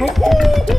Uhul!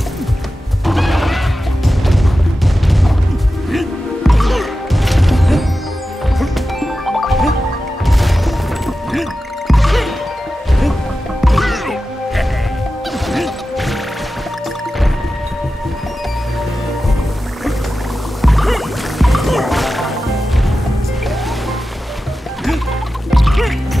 Huh?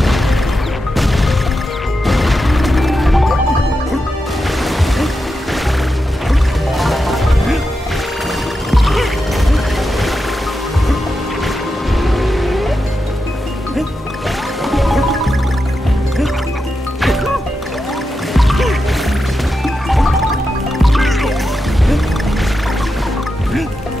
Hey!